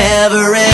never end.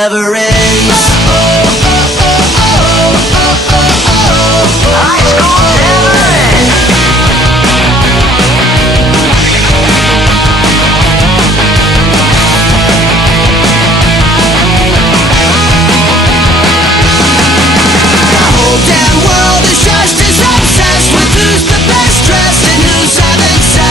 Never